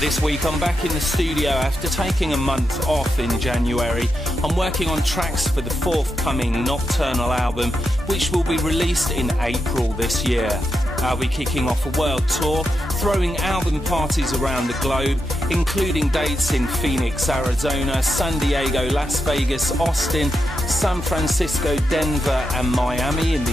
This week I'm back in the studio after taking a month off in January. I'm working on tracks for the forthcoming Nocturnal album, which will be released in April this year. Uh, I'll be kicking off a world tour, throwing album parties around the globe, including dates in Phoenix, Arizona, San Diego, Las Vegas, Austin, San Francisco, Denver, and Miami in the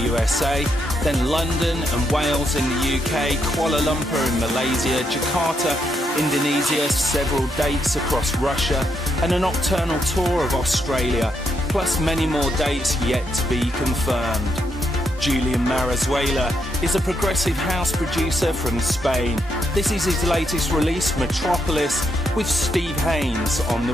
USA, then London and Wales in the UK, Kuala Lumpur in Malaysia, Jakarta, Indonesia, several dates across Russia, and a nocturnal tour of Australia, plus many more dates yet to be confirmed. Julian Marazuela is a progressive house producer from Spain. This is his latest release, Metropolis, with Steve Haines on the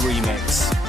remix.